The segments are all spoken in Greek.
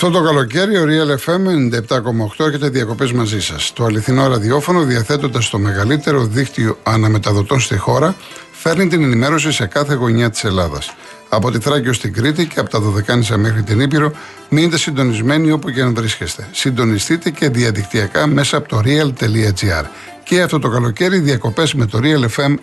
Αυτό το καλοκαίρι ο Real FM 97,8 έρχεται διακοπές μαζί σας. Το αληθινό ραδιόφωνο, διαθέτοντας το μεγαλύτερο δίκτυο αναμεταδοτών στη χώρα, φέρνει την ενημέρωση σε κάθε γωνιά της Ελλάδας. Από τη Θράκη ως την Κρήτη και από τα Δωδεκάνησα μέχρι την Ήπειρο, μείνετε συντονισμένοι όπου και αν βρίσκεστε. Συντονιστείτε και διαδικτυακά μέσα από το real.gr. Και αυτό το καλοκαίρι διακοπές με το Real FM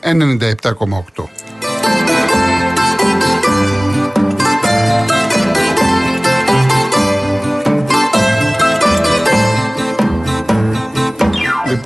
97,8.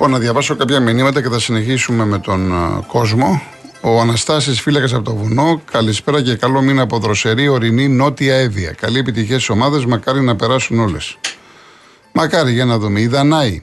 Λοιπόν, να διαβάσω κάποια μηνύματα και θα συνεχίσουμε με τον κόσμο. Ο Αναστάσης φύλακας από το βουνό. Καλησπέρα και καλό μήνα από δροσερή, ορεινή, νότια Εύβοια. Καλή επιτυχία στις ομάδες, μακάρι να περάσουν όλες. Μακάρι για να δούμε. Η Δανάη.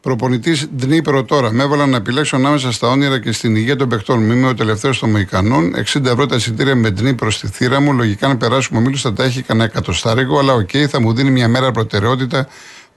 Προπονητής Ντνίπρο τώρα. Με έβαλαν να επιλέξω ανάμεσα στα όνειρα και στην υγεία των παιχτών. Μη είμαι ο τελευταίος των Μοϊκανών. 60 ευρώ τα εισιτήρια με Ντνίπρο στη θύρα μου. Λογικά να περάσουμε ο Μίλου θα τα έχει κανένα εκατοστάρικο. Αλλά OK, okay, θα μου δίνει μια μέρα προτεραιότητα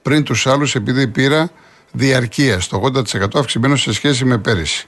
πριν τους άλλους επειδή πήρα διαρκείας. Το 80% αυξημένος σε σχέση με πέρυσι.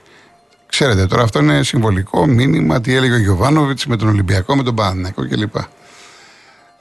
Ξέρετε τώρα, αυτό είναι συμβολικό μήνυμα τι έλεγε ο Γιωβάνοβιτς με τον Ολυμπιακό, με τον Παναθηναϊκό κλπ.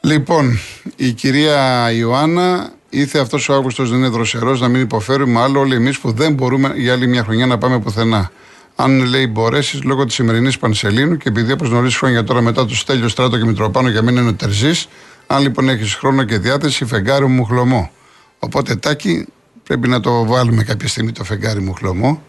Λοιπόν, η κυρία Ιωάννα ήρθε αυτός ο Αύγουστος δεν είναι δροσερός να μην υποφέρουμε άλλο όλοι εμείς που δεν μπορούμε για άλλη μια χρονιά να πάμε πουθενά. Αν λέει μπορέσεις λόγω της σημερινής Πανσελίνου και επειδή όπως γνωρίζεις χρόνια τώρα μετά του Στέλιο Στράτο και Μητροπάνο για μένα είναι ο Τερζής, αν λοιπόν έχεις χρόνο και διάθεση, φεγγάρι μου χλωμό. Οπότε τάκι πρέπει να το βάλουμε κάποια στιγμή το φεγγάρι μου χλωμό.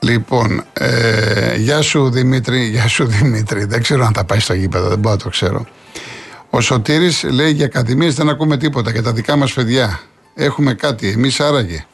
Λοιπόν, ε, γεια σου Δημήτρη, γεια σου Δημήτρη. Δεν ξέρω αν θα πάει στο γήπεδο, δεν μπορώ να το ξέρω. Ο Σωτήρης λέει για ακαδημίες δεν ακούμε τίποτα για τα δικά μας παιδιά. Έχουμε κάτι, εμείς άραγε.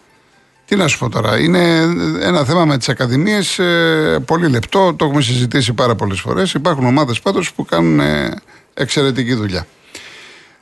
Τι να σου πω τώρα, είναι ένα θέμα με τις ακαδημίες ε, πολύ λεπτό, το έχουμε συζητήσει πάρα πολλές φορές. Υπάρχουν ομάδες πάντως που κάνουν ε, εξαιρετική δουλειά.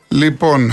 Λοιπόν,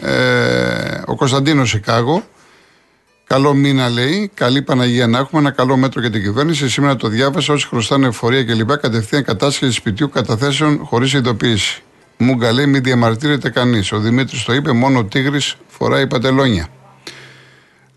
ε, ο Κωνσταντίνος Σικάγο Καλό μήνα λέει. Καλή Παναγία να έχουμε. Ένα καλό μέτρο για την κυβέρνηση. Σήμερα το διάβασα. Όσοι χρωστάνε εφορία κλπ. Κατευθείαν κατάσχεση σπιτιού καταθέσεων χωρίς ειδοποίηση. Μούγκα λέει μην διαμαρτύρεται κανείς. Ο Δημήτρης το είπε. Μόνο ο Τίγρης φοράει παντελόνια.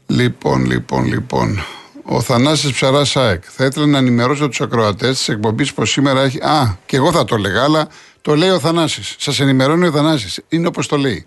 Λοιπόν, λοιπόν, λοιπόν. Ο Θανάσης Ψαράς ΣΑΕΚ. Θα ήθελα να ενημερώσω τους ακροατές της εκπομπής πως σήμερα έχει. Α, και εγώ θα το λέγα, αλλά το λέει ο Θανάσης. Σας ενημερώνει ο Θανάσης. Είναι όπως το λέει.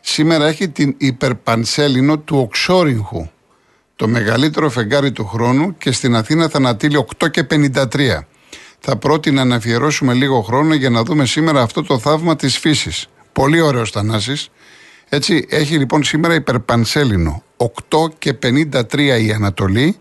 Σήμερα έχει την υπερπανσέλινο του Οξόρυγχου το μεγαλύτερο φεγγάρι του χρόνου και στην Αθήνα θα ανατείλει 8 και 53. Θα πρότεινα να αφιερώσουμε λίγο χρόνο για να δούμε σήμερα αυτό το θαύμα της φύσης. Πολύ ωραίος Θανάσης. Έτσι έχει λοιπόν σήμερα υπερπανσέλινο 8 και 53 η Ανατολή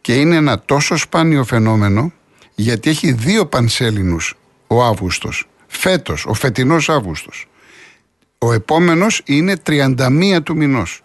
και είναι ένα τόσο σπάνιο φαινόμενο γιατί έχει δύο πανσέλινους ο Αύγουστος. Φέτος, ο φετινός Αύγουστος. Ο επόμενος είναι 31 του μηνός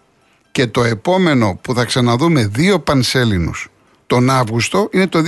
και το επόμενο που θα ξαναδούμε δύο πανσέλινους τον Αύγουστο είναι το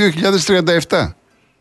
2037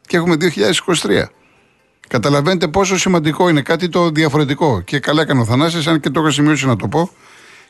και έχουμε 2023. Καταλαβαίνετε πόσο σημαντικό είναι κάτι το διαφορετικό. Και καλά έκανε ο Θανάσης, αν και το έχω σημειώσει να το πω.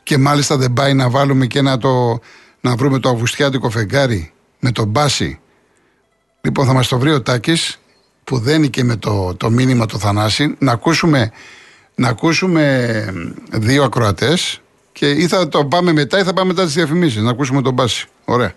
Και μάλιστα δεν πάει να βάλουμε και να, το, να βρούμε το Αυγουστιάτικο φεγγάρι με τον Μπάση. Λοιπόν, θα μας το βρει ο Τάκης που δένει και με το, το μήνυμα του Θανάση να ακούσουμε, να ακούσουμε δύο ακροατές και ή θα το πάμε μετά ή θα πάμε μετά τις διαφημίσεις. Να ακούσουμε τον Μπάση. Ωραία.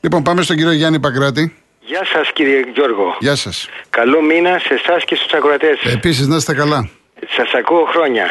Λοιπόν, πάμε στον κύριο Γιάννη Παγκράτη. Γεια σας κύριε Γιώργο. Γεια σας. Καλό μήνα σε εσάς και στους ακροατές. Επίσης, να είστε καλά. Σας ακούω χρόνια.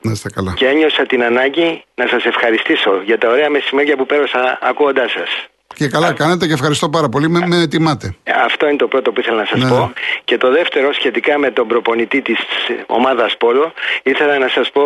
Να είστε καλά. Και ένιωσα την ανάγκη να σας ευχαριστήσω για τα ωραία μεσημέρια που πέρασα ακούγοντάς σας. Και καλά κάνετε και ευχαριστώ πάρα πολύ. Με, με τιμάτε. Αυτό είναι το πρώτο που ήθελα να σας Ναι. πω. Και το δεύτερο, σχετικά με τον προπονητή της ομάδας Πόλο, ήθελα να σας πω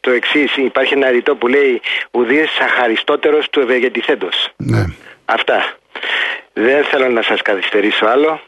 το εξής. Υπάρχει ένα ρητό που λέει Ουδή αχαριστότερος του ευεργετηθέντος. Ναι. Αυτά. Δεν θέλω να σας καθυστερήσω άλλο.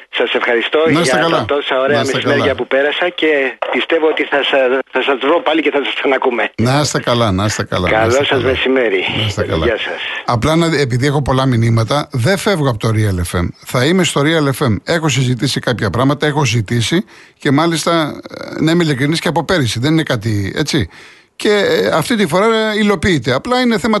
Σας ευχαριστώ Να είστε για καλά. τα τόσα Να ωραία είστε μεσημέρια καλά. που πέρασα και πιστεύω ότι θα, σα, θα σας βρω πάλι και θα σας ξανακούμε. Να είστε καλά, να είστε καλά. να Καλό είστε σας καλά. μεσημέρι. Να είστε καλά. Γεια σας. Απλά να, επειδή έχω πολλά μηνύματα, δεν φεύγω από το Real FM. Θα είμαι στο Real FM. Έχω συζητήσει κάποια πράγματα, έχω ζητήσει και μάλιστα, ε, να είμαι ειλικρινής και από πέρυσι. Δεν είναι κάτι έτσι. Και ε, αυτή τη φορά ε, υλοποιείται. Απλά είναι θέμα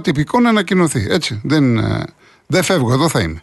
τυπικό να ανακοινωθεί. Έτσι. Δεν, ε, δεν φεύγω, εδώ θα είμαι.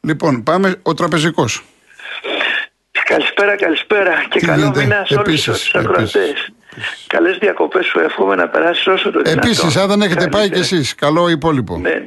Λοιπόν, πάμε ο τραπεζικός. Καλησπέρα, καλησπέρα και Τι καλό γίνεται, μήνα σε όλους επίσης, τους ακροατές. επίσης. Καλές διακοπές σου εύχομαι να περάσεις όσο το δυνατόν. Επίσης, αν δεν έχετε πάει κι Καλύτερα. εσείς, καλό υπόλοιπο. Ναι.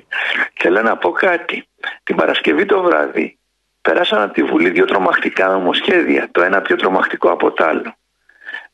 Θέλω να πω κάτι. Την Παρασκευή το βράδυ πέρασαν από τη Βουλή δύο τρομακτικά νομοσχέδια. Το ένα πιο τρομακτικό από το άλλο.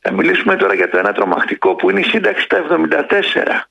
Θα μιλήσουμε τώρα για το ένα τρομακτικό που είναι η σύνταξη τα 74.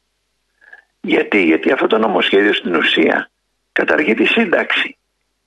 Γιατί, γιατί αυτό το νομοσχέδιο στην ουσία καταργεί τη σύνταξη.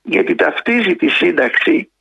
Γιατί ταυτίζει τη σύνταξη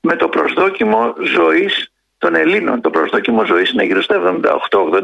με το προσδόκιμο ζωής των Ελλήνων. Το προσδόκιμο ζωής είναι γύρω στα 78-80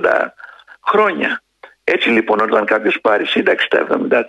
χρόνια. Έτσι λοιπόν όταν κάποιος πάρει σύνταξη τα 74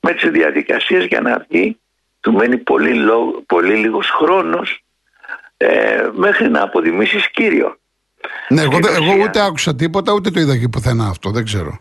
με τις διαδικασίες για να βγει του μένει πολύ, λό, πολύ λίγος χρόνος ε, μέχρι να αποδημήσεις κύριο. Ναι, εγώ, εγώ ούτε άκουσα τίποτα ούτε το είδα και πουθενά αυτό, δεν ξέρω.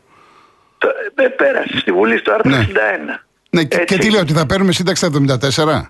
Το, ε, πέρασε στη Βουλή στο άρθρο ναι. 61. Ναι, και, και τι λέει, ότι θα παίρνουμε σύνταξη τα 74.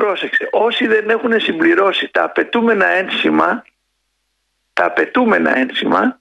Πρόσεξε, όσοι δεν έχουν συμπληρώσει τα απαιτούμενα ένσημα, τα απαιτούμενα ένσημα,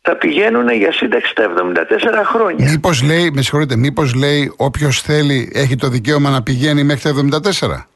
θα πηγαίνουν για σύνταξη τα 74 χρόνια. Μήπως λέει, με συγχωρείτε, μήπως λέει όποιος θέλει έχει το δικαίωμα να πηγαίνει μέχρι τα 74.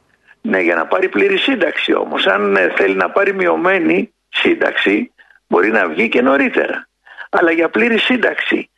Ναι, για να πάρει πλήρη σύνταξη όμως. Αν ε, θέλει να πάρει μειωμένη σύνταξη, μπορεί να βγει και νωρίτερα. Αλλά για πλήρη σύνταξη,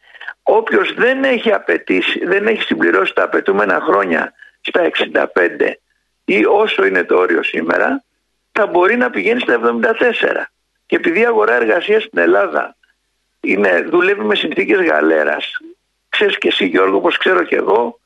όποιος δεν έχει απαιτήσει, δεν έχει συμπληρώσει τα απαιτούμενα χρόνια στα 65 ή όσο είναι το όριο σήμερα, θα μπορεί να πηγαίνει στα 74. Και επειδή η αγορά εργασίας στην Ελλάδα είναι, δουλεύει με συνθήκες γαλέρας, ξέρεις και εσύ Γιώργο, όπως ξέρω και εγώ,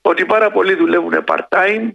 ότι πάρα πολλοί δουλεύουν part-time.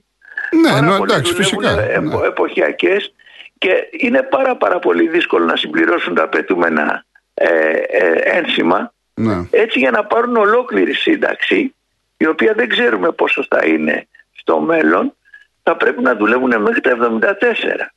Ναι, πάρα ναι, εντάξει, φυσικά. Επο, ναι. Εποχιακές και είναι πάρα πάρα πολύ δύσκολο να συμπληρώσουν τα απαιτούμενα ε, ε, ένσημα. Ναι. Έτσι για να πάρουν ολόκληρη σύνταξη, η οποία δεν ξέρουμε πόσο θα είναι στο μέλλον, θα πρέπει να δουλεύουν μέχρι τα 74.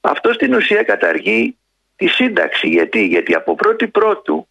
Αυτό στην ουσία καταργεί τη σύνταξη. Γιατί, Γιατί από πρώτη πρώτου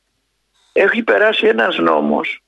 έχει περάσει ένας νόμος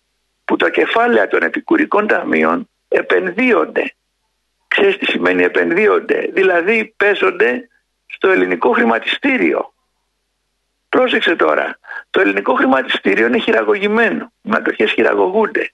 που τα κεφάλαια των επικουρικών ταμείων επενδύονται. Ξέρεις τι σημαίνει επενδύονται; Δηλαδή παίζονται στο ελληνικό χρηματιστήριο. Πρόσεξε τώρα. Το ελληνικό χρηματιστήριο είναι χειραγωγημένο. Οι μετοχές χειραγωγούνται.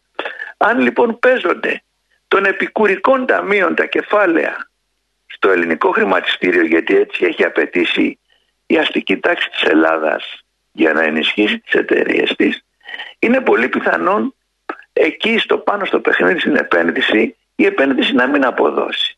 Αν λοιπόν παίζονται των επικουρικών ταμείων τα κεφάλαια στο ελληνικό χρηματιστήριο γιατί έτσι έχει απαιτήσει η αστική τάξη της Ελλάδας για να ενισχύσει τις εταιρείες της είναι πολύ πιθανόν εκεί στο πάνω στο παιχνίδι στην επένδυση η επένδυση να μην αποδώσει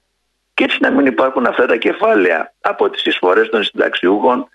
και έτσι να μην υπάρχουν αυτά τα κεφάλαια από τις εισφορές των συνταξιούχων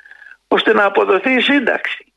ώστε να αποδοθεί η σύνταξη.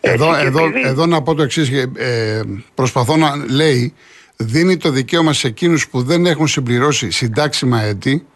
Εδώ, εδώ, εδώ να πω το εξής. Ε, προσπαθώ να λέει δίνει το δικαίωμα σε εκείνους που δεν έχουν συμπληρώσει συντάξιμα έτη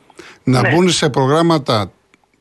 να ναι. μπουν σε προγράμματα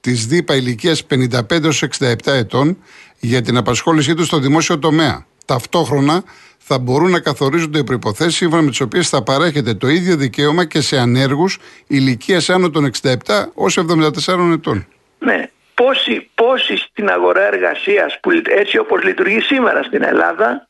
της ΔΥΠΑ ηλικίας 55 έως 67 ετών για την απασχόλησή τους στο δημόσιο τομέα. Ταυτόχρονα θα μπορούν να καθορίζονται οι προποθέσει σύμφωνα με τις οποίες θα παρέχεται το ίδιο δικαίωμα και σε ανέργους ηλικίας άνω των 67 ω 74 ετών. Ναι. Πόσοι, πόσοι στην αγορά εργασίας που έτσι όπως λειτουργεί σήμερα στην Ελλάδα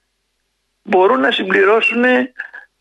μπορούν να συμπληρώσουν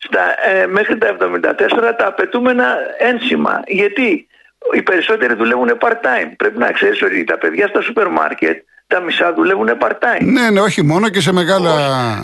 στα, ε, μέχρι τα 74 τα απαιτούμενα ένσημα. Γιατί οι περισσότεροι δουλεύουν part-time. Πρέπει να ξέρεις ότι τα παιδιά στα σούπερ μάρκετ τα μισά δουλεύουν part-time. Ναι, ναι, όχι μόνο και σε μεγάλα.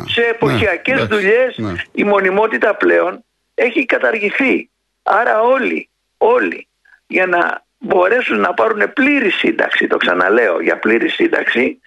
Σε εποχιακές ναι, δουλειές ναι. η μονιμότητα πλέον έχει καταργηθεί. Άρα όλοι, όλοι για να μπορέσουν να πάρουν πλήρη σύνταξη, το ξαναλέω για πλήρη σύνταξη,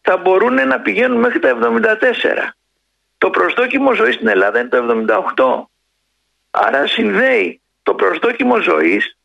θα μπορούν να πηγαίνουν μέχρι τα 74. Το προσδόκιμο ζωής στην Ελλάδα είναι το 78. Άρα συνδέει το προσδόκιμο ζωής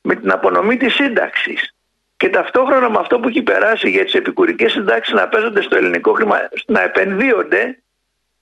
με την απονομή της σύνταξης. Και ταυτόχρονα με αυτό που έχει περάσει για τις επικουρικές συντάξεις να παίζονται στο ελληνικό χρήμα, να επενδύονται,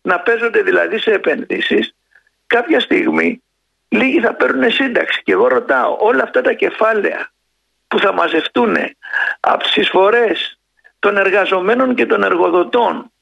να παίζονται δηλαδή σε επενδύσεις, κάποια στιγμή λίγοι θα παίρνουν σύνταξη. Και εγώ ρωτάω όλα αυτά τα κεφάλαια που θα μαζευτούν από τις εισφορές των εργαζομένων και των εργοδοτών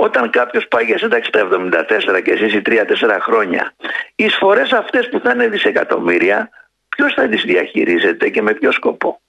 όταν κάποιος πάει για σύνταξη τα 74 και ζήσει 3-4 χρόνια, οι εισφορές αυτές που θα είναι δισεκατομμύρια, ποιος θα τις διαχειρίζεται και με ποιο σκοπό;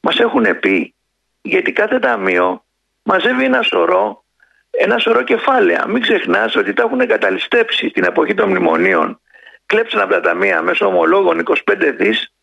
Μας έχουν πει, γιατί κάθε ταμείο μαζεύει ένα σωρό, ένα σωρό κεφάλαια. Μην ξεχνάς ότι τα έχουν καταλυστέψει στην εποχή των μνημονίων. Κλέψαν από τα ταμεία μέσω ομολόγων 25 δις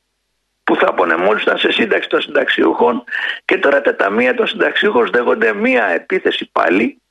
που θα απονεμόλουσαν σε σύνταξη των συνταξιούχων και τώρα τα ταμεία των συνταξιούχων δέχονται μία επίθεση πάλι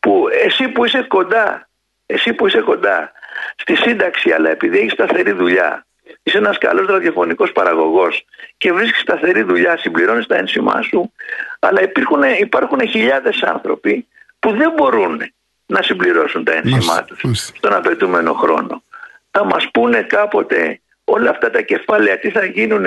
που εσύ που είσαι κοντά, εσύ που είσαι κοντά στη σύνταξη, αλλά επειδή έχεις σταθερή δουλειά, είσαι ένας καλός ραδιοφωνικός παραγωγός και βρίσκεις σταθερή δουλειά, συμπληρώνεις τα ένσημά σου, αλλά υπάρχουν, υπάρχουν χιλιάδες άνθρωποι που δεν μπορούν να συμπληρώσουν τα ένσημά τους στον απαιτούμενο χρόνο. Θα μας πούνε κάποτε όλα αυτά τα κεφάλαια τι θα γίνουν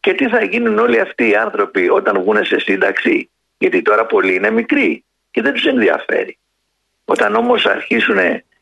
και τι θα γίνουν όλοι αυτοί οι άνθρωποι όταν βγουν σε σύνταξη. Γιατί τώρα πολλοί είναι μικροί και δεν τους ενδιαφέρει. Όταν όμως αρχίσουν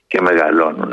και μεγαλώνουν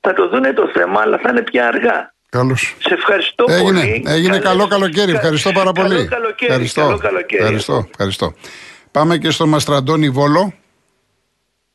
θα το δούνε το θέμα αλλά θα είναι πια αργά. Καλώς. Σε ευχαριστώ έγινε, πολύ. Έγινε καλό καλοκαίρι. Ευχαριστώ πάρα πολύ. Καλό καλοκαίρι. Ευχαριστώ. Καλό καλοκαίρι. Ευχαριστώ. Ευχαριστώ. Πάμε και στον Μαστραντώνη Βόλο.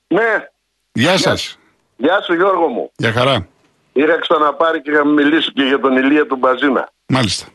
Ναι. Γεια σας. Γεια σου Γιώργο μου. Γεια χαρά. Είχα ξαναπάρει και είχα μιλήσει και για τον Ηλία του Μπαζίνα. Μάλιστα.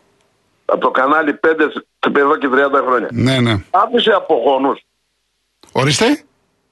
Από το κανάλι 5 εδώ και 30 χρόνια. Ναι, ναι. Άφησε απογόνους. Ορίστε.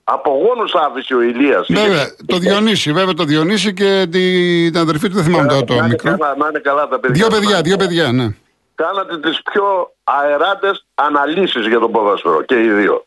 Απογόνους άφησε ο Ηλίας. Βέβαια, το Διονύση, βέβαια το Διονύση και την αδερφή του, δεν θυμάμαι το, το να, είναι μικρό. καλά, να είναι καλά τα παιδιά. Δύο παιδιά, δύο παιδιά, ναι. Κάνατε τις πιο αεράτες αναλύσεις για τον ποδόσφαιρο και οι δύο.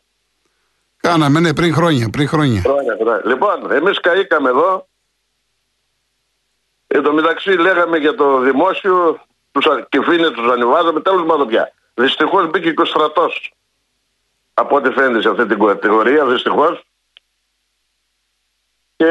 Κάναμε, ναι, πριν χρόνια, πριν χρόνια. Χρόνια, χρόνια. Λοιπόν, εμείς καήκαμε εδώ. Εν τω μεταξύ λέγαμε για το δημόσιο, τους κυφίνες τους ανεβάζαμε, τέλος πάντων πια. Δυστυχώς μπήκε και ο στρατός. Από ό,τι φαίνεται σε αυτή την κατηγορία, δυστυχώς. Και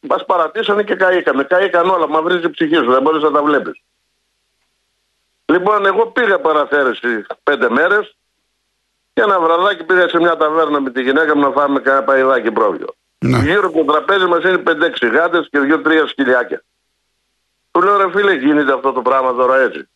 μας παρατήσανε και καήκαμε. Καήκαν όλα, μαυρίζει η ψυχή σου, δεν μπορείς να τα βλέπεις. Λοιπόν, εγώ πήγα παραθέρεση πέντε μέρες και ένα βραδάκι πήγα σε μια ταβέρνα με τη γυναίκα μου να φάμε κανένα παϊδάκι πρόβιο. Ναι. Γύρω από το τραπέζι μας είναι 5-6 γάτες και 2-3 σκυλιάκια. Του λέω ρε φίλε γίνεται αυτό το πράγμα τώρα έτσι.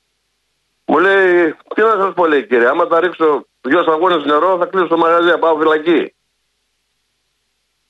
Μου λέει, τι να σας πω λέει κύριε, άμα τα ρίξω δυο σταγόνες νερό θα κλείσω το μαγαζί, θα πάω φυλακή.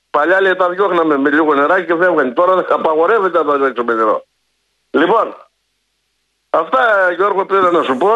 Παλιά λέει τα διώχναμε με λίγο νεράκι και φεύγανε. Τώρα απαγορεύεται να τα ρίξω με νερό. Λοιπόν, αυτά Γιώργο πήρα να σου πω.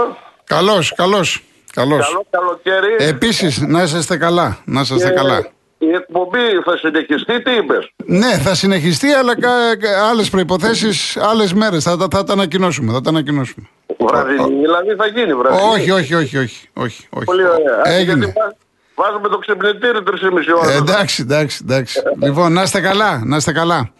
Καλώς, καλώς. Καλώς. Καλό καλοκαίρι. Επίσης, να είσαστε καλά, να είσαστε Και καλά. Η εκπομπή θα συνεχιστεί, τι είπες; Ναι, θα συνεχιστεί, αλλά κα, κα- άλλες προϋποθέσεις, άλλες μέρες. Θα, τα- θα τα ανακοινώσουμε, θα τα ανακοινώσουμε. Βραδινή, δηλαδή θα γίνει βραδινή. Όχι, όχι, όχι, όχι, όχι, όχι. Πολύ ωραία. Α, Έγινε. γιατί βά- Βάζουμε το ξυπνητήρι 3,5 ώρα. Ε, εντάξει, εντάξει, εντάξει. λοιπόν, να είστε καλά, να είστε καλά.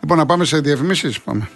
Λοιπόν, να πάμε σε διαφημίσεις, πάμε.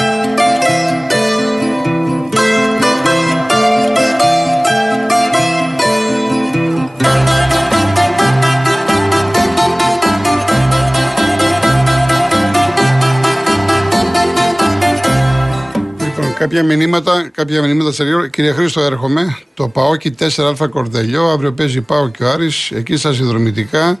Κάποια μηνύματα, κάποια μηνύματα σε λίγο. Κύριε Χρήστο, έρχομαι. Το Παόκι 4Α Κορδελιό. Αύριο παίζει Πάο και ο Άρης. Εκεί στα συνδρομητικά.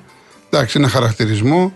Εντάξει, είναι χαρακτηρισμό.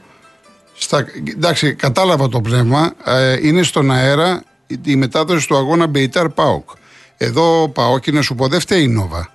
Στα, εντάξει, κατάλαβα το πνεύμα. Ε, είναι στον αέρα η, η μετάδοση του αγώνα Μπεϊτάρ Πάοκ. Εδώ Παόκι να σου πω δεν φταίει η Νόβα.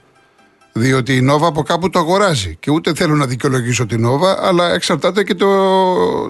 Διότι η Νόβα από κάπου το αγοράζει. Και ούτε θέλω να δικαιολογήσω την Νόβα, αλλά εξαρτάται και το,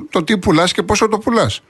το τι πουλάς και πόσο το πουλάς.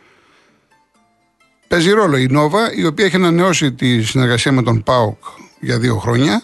Παίζει ρόλο η Νόβα, η οποία έχει ανανεώσει τη συνεργασία με τον ΠΑΟΚ για δύο χρόνια.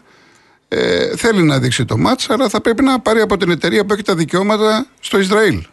Ε, θέλει να δείξει το μάτς, αλλά θα πρέπει να πάρει από την εταιρεία που έχει τα δικαιώματα στο Ισραήλ.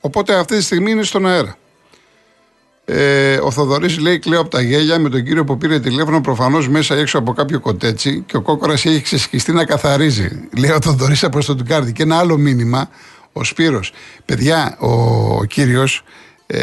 Οπότε αυτή τη στιγμή είναι στον αέρα. Ε, ο Θοδωρής λέει: Κλαίω από τα γέλια με τον κύριο που πήρε τηλέφωνο προφανώς μέσα ή έξω από κάποιο κοτέτσι και ο κόκορας έχει ξεσκιστεί να καθαρίζει. Λέει ο Θοδωρής από στο Τουκάρδι. Και ένα άλλο μήνυμα, ο Σπύρος. Παιδιά, ο, ο κύριος ε,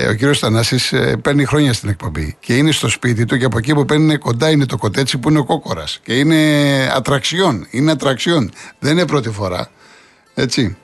ο κύριος Θανάσης ε, παίρνει χρόνια στην εκπομπή και είναι στο σπίτι του και από εκεί που παίρνει κοντά είναι το κοτέτσι που είναι ο κόκορας. Και είναι ατραξιόν. Είναι ατραξιόν. Δεν είναι πρώτη φορά. Έτσι.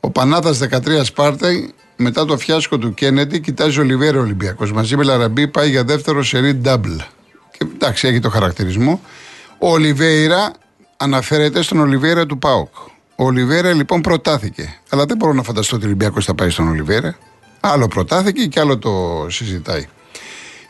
Ο Πανάθας 13 Σπάρτα μετά το φιάσκο του Κέννετι κοιτάζει ο Ολιβέρα Ολυμπιακός. Μαζί με Λαραμπή πάει για δεύτερο σερί double. Και εντάξει, έχει το χαρακτηρισμό. Ο Ολιβέηρα αναφέρεται στον Ολιβέηρα του Πάοκ. Ο Ολιβέηρα λοιπόν προτάθηκε. Αλλά δεν μπορώ να φανταστώ ότι ο Ολυμπιακός θα πάει στον Ολιβέηρα. Άλλο προτάθηκε και άλλο το συζητάει.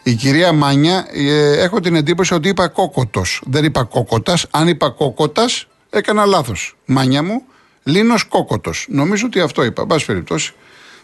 Η κυρία Μάνια, ε, έχω την εντύπωση ότι είπα κόκοτος. Δεν είπα κόκοτας. Αν είπα κόκοτας, έκανα λάθος. Μάνια μου, Λίνος Κόκοτος. Νομίζω ότι αυτό είπα. Μπας περιπτώσει.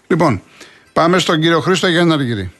Λοιπόν, πάμε στον κύριο Χρήστο Γιάννη Αργυρή.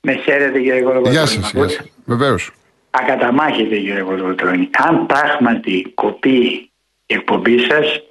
Με χαίρετε κύριε Κολοκοτρώνη. Γεια σας, γεια σας. Βεβαίως. Ακαταμάχετε κύριε Κολοκοτρώνη. Αν πράγματι κοπεί η εκπομπής σας,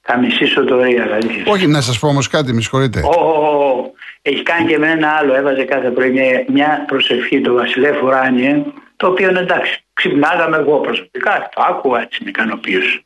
θα μισήσω το ρίγα. Όχι, να σας πω όμως κάτι, με συγχωρείτε. Ω, έχει κάνει και με ένα άλλο. Έβαζε κάθε πρωί μια, μια προσευχή το Βασιλέ Φουράνιε το οποίο είναι εντάξει. Ξυπνάγαμε εγώ προσωπικά, το άκουγα έτσι με ικανοποίηση.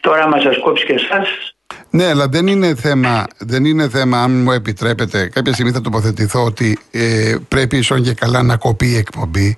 Τώρα, άμα σας κόψει και εσάς, ναι, αλλά δεν είναι θέμα, δεν είναι θέμα αν μου επιτρέπετε, κάποια στιγμή θα τοποθετηθώ ότι ε, πρέπει ίσον και καλά να κοπεί η εκπομπή.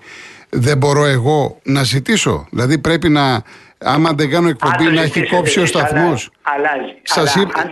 Δεν μπορώ εγώ να ζητήσω. Δηλαδή πρέπει να, άμα δεν κάνω εκπομπή, να έχει κόψει ο σταθμός. Αλλάζει. Σας είπα,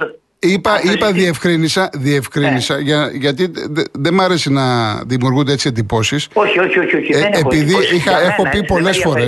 Είπα, είπα διευκρίνησα, διευκρίνησα ναι. για, γιατί δεν μ' άρεσε να δημιουργούνται έτσι εντυπώσεις. Όχι, όχι, όχι. όχι. Ε, επειδή είχα, έχω πει πολλές φορέ.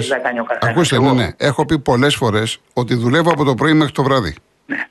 Ακούστε, ναι, ναι. Έχω πει πολλές φορές ότι δουλεύω από το πρωί μέχρι το βράδυ. Ναι.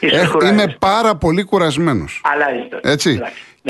Έχω, είμαι πάρα πολύ κουρασμένος. Έτσι.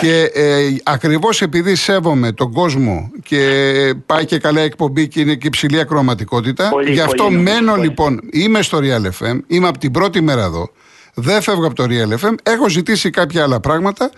Ναι. Και ε, ακριβώς επειδή σέβομαι τον κόσμο και πάει και καλά εκπομπή και είναι και υψηλή ακροματικότητα, γι' αυτό πολύ, μένω πολύ. λοιπόν, είμαι στο Real FM, είμαι από την πρώτη μέρα εδώ, δεν φεύγω από το Real FM, έχω ζητήσει κάποια άλλα πράγματα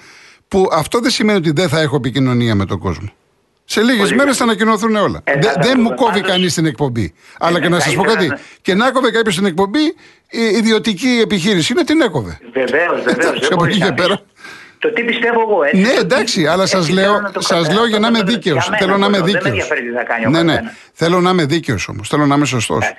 που αυτό δεν σημαίνει ότι δεν θα έχω επικοινωνία με τον κόσμο. Σε λίγες μέρες θα ανακοινωθούν όλα. Ε, δεν μου κόβει κανείς την εκπομπή. Αλλά και να σας πω κάτι. Και να κόβει κάποιος την εκπομπή, η ιδιωτική επιχείρηση είναι την έκοβε. Βεβαίως, βεβαίως. Από εκεί και πέρα. Το τι πιστεύω εγώ, έτσι. Ναι, εντάξει, αλλά σας λέω, σας λέω για να είμαι δίκαιος. Θέλω να είμαι δίκαιος. Ναι, ναι. Θέλω να είμαι δίκαιος όμως. Θέλω να είμαι σωστός.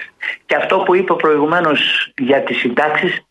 Και αυτό που είπε προηγουμένω για τις συντάξεις,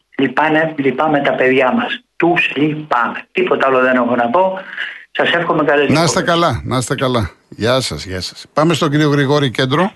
λυπάμαι τα παιδιά μας. Τους λυπάμαι. Τίποτα άλλο δεν έχω να πω. Σας εύχομαι καλές Να είστε καλά, να είστε καλά. Γεια σας, γεια σας. Πάμε στον κύριο Γρηγόρη Κέντρο.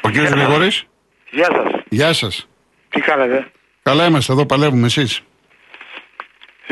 Ο κύριος Γρηγόρης. Γεια σας. Γεια σας. Τι κάνετε; Καλά είμαστε εδώ, παλεύουμε εσείς.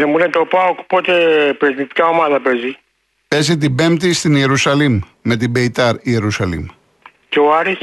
Δεν μου λέτε ο Πάοκ πότε ποια ομάδα παίζει; Παίζει την Πέμπτη στην Ιερουσαλήμ με την Μπεϊτάρ Ιερουσαλήμ. Και ο Άρης;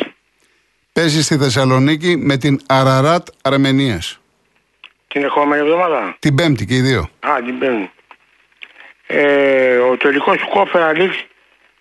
Παίζει στη Θεσσαλονίκη με την Αραράτ Αρμενίας. Την ερχόμενη εβδομάδα; Την Πέμπτη και οι δύο. Α, την Πέμπτη. Ε, ο τελικός του κόφερα Λίξ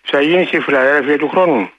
θα γίνει στη Φιλαδέλφια του χρόνου.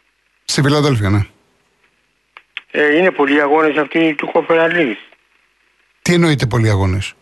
Στη Φιλαδέλφια, ναι. Ε, είναι πολλοί αγώνες αυτοί του κόφερα Λίξ. Τι εννοείται πολλοί αγώνες;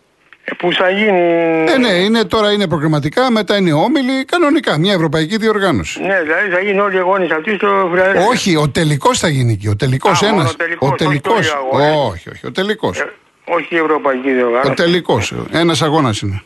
Ε, που θα γίνει. Ε, ναι, είναι, τώρα είναι προγραμματικά, μετά είναι όμιλοι, κανονικά. Μια ευρωπαϊκή διοργάνωση. Ναι, δηλαδή θα γίνει όλοι οι αγώνες αυτοί στο Φιλαδέλφια. Όχι, ο τελικός θα γίνει εκεί. Ο τελικός ένας. Ο τελικός. Όχι, όχι, ο τελικός. Ε, όχι η Ευρωπαϊκή Διοργάνωση. Ο τελικός. Ένας αγώνας είναι.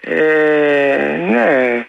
Ε, ναι.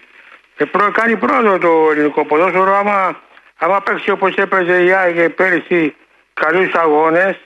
Ε, προ, κάνει πρόοδο το ελληνικό ποδόσφαιρο. Άμα, άμα παίξει όπως έπαιζε η ΑΕΚ πέρυσι καλούς αγώνες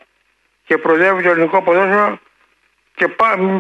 και προδεύει το ελληνικό ποδόσφαιρο και,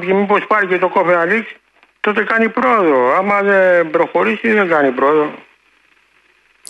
και μήπως πάρει και το κόφε Λίξ, τότε κάνει πρόοδο. Άμα δεν προχωρήσει, δεν κάνει πρόοδο.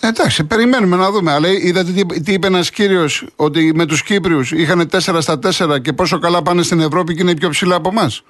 Εντάξει, περιμένουμε να δούμε. Αλλά είδατε τι, τι είπε ένας κύριος, ότι με τους Κύπριους είχαν 4 στα 4 και πόσο καλά πάνε στην Ευρώπη και είναι πιο ψηλά από εμάς.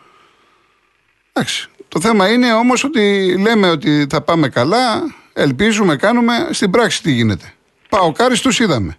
Εντάξει. Το θέμα είναι όμως ότι λέμε ότι θα πάμε καλά, ελπίζουμε, κάνουμε. Στην πράξη τι γίνεται. Πάω κάρις, τους είδαμε.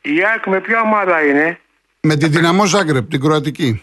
Η ΑΕΚ με ποια ομάδα είναι, Με την δυναμό Ζάγκρεπ, την Κροατική.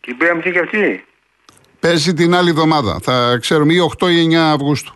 Την Πέμπτη και αυτή. Παίζει την άλλη εβδομάδα. Θα ξέρουμε ή 8 ή 9 Αυγούστου.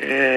Ε...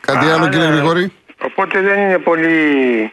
Κάτι άλλο κύριε Γρηγόρη; Οπότε δεν είναι πολύ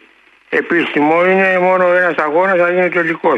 επίσημο, είναι μόνο ένας αγώνας, θα γίνει τελικό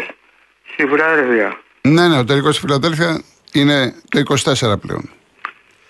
στη Φιλαδέλφια. Ναι, ναι, ο τελικός στη Φιλαδέλφια είναι το 24 πλέον.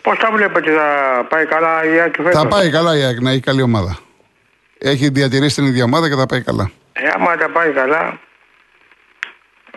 Πώς θα βλέπετε, θα πάει καλά η ΑΕΚ Θα πάει καλά η ΑΕΚ, να έχει καλή ομάδα. Έχει διατηρήσει την ίδια ομάδα και θα πάει καλά. Ε, άμα τα πάει καλά,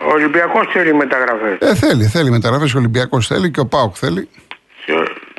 ο Ολυμπιακός θέλει μεταγραφές. Ε, θέλει, θέλει μεταγραφές. Ο Ολυμπιακός θέλει και ο Πάοκ θέλει.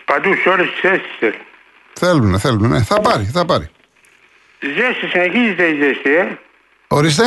Παντού σε όλες τις θέσεις θέλει. Θέλουν, θέλουν, ναι. Θα πάρει, θα πάρει. Ζέστη, συνεχίζεται η ζέστη, ε. Ορίστε.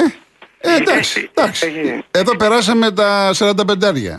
Ε, εντάξει, εντάξει. Εδώ περάσαμε τα 45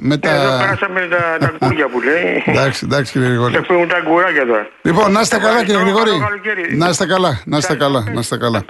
Με τα... Εδώ περάσαμε τα, τα κούρια που λέει. εντάξει, εντάξει κύριε Γρηγόρη. Θα πούμε τα κουράκια τώρα. Λοιπόν, να είστε καλά κύριε Γρηγόρη. Να είστε καλά, να είστε καλά, να είστε καλά.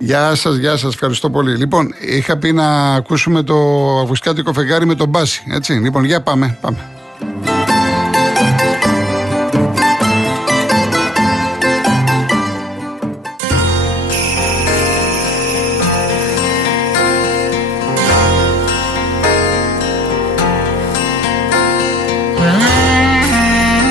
Γεια σας, γεια σας, ευχαριστώ πολύ. Λοιπόν, είχα πει να ακούσουμε το Αυγουστιάτικο φεγγάρι με τον Μπάση. Έτσι, λοιπόν, για πάμε, πάμε.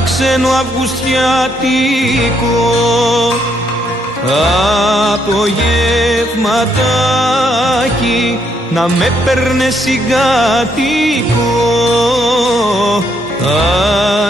Παράξενο αυγουστιάτικο απογευματάκι να με παίρνε συγκάτοικο.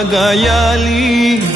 Αγκαλιά λιγάκι.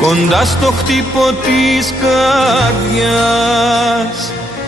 Κοντά στο χτύπο της καρδιάς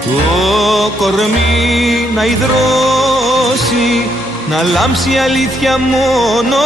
το κορμί να υδρώσει να λάμψει αλήθεια μόνο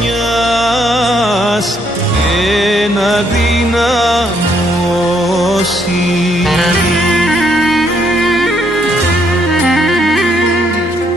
μιας. Και να δυναμώσει.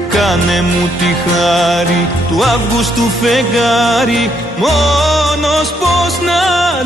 Κάνε μου τη χάρη του Αύγουστου φεγγάρι μόνος πως να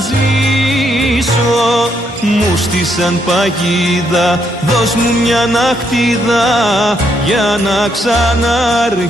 ζήσω μου στήσαν παγίδα. Δώσ' μου μια ναχτίδα Για να ξαναρχίσω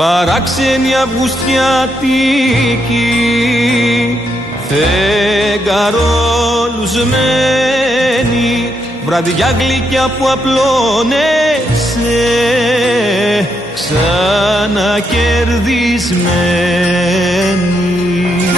παράξενη αυγουστιάτικη φεγγαρόλουσμένη βραδιά γλυκιά που απλώνεσαι. Ξανακερδισμένη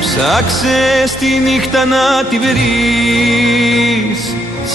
Ψάξε στη νύχτα να τη βρεις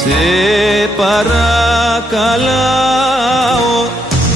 σε παρακαλάω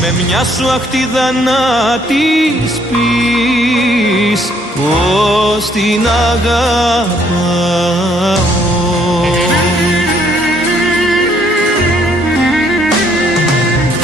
με μια σου αχτίδα να της πεις πως την αγαπάω.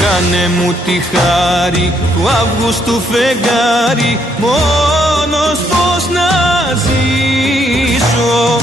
Κάνε μου τη χάρη του Αύγουστου φεγγάρι μόνος πως να ζήσω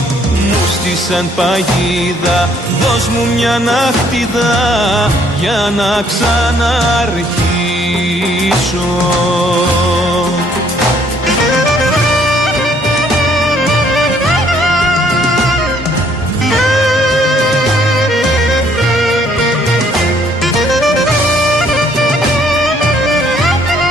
σαν παγίδα. Δώσ' μου μια ναχτίδα για να ξαναρχίσω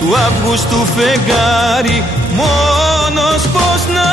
του Αυγούστου φεγγάρι μόνος πως να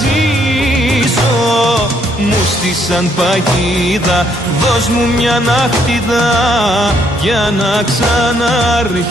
ζήσω. Μου στήσαν παγίδα δώσ' μου μια ναχτίδα για να ξαναρχίσω.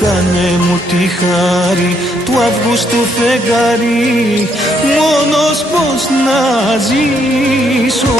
Κάνε μου τη χάρη του Αυγούστου φεγγάρι μόνος πως να ζήσω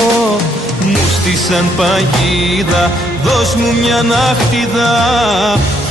μου στήσαν παγίδα. Δώσ' μου μια ναχτίδα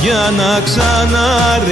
για να ξαναρχίσω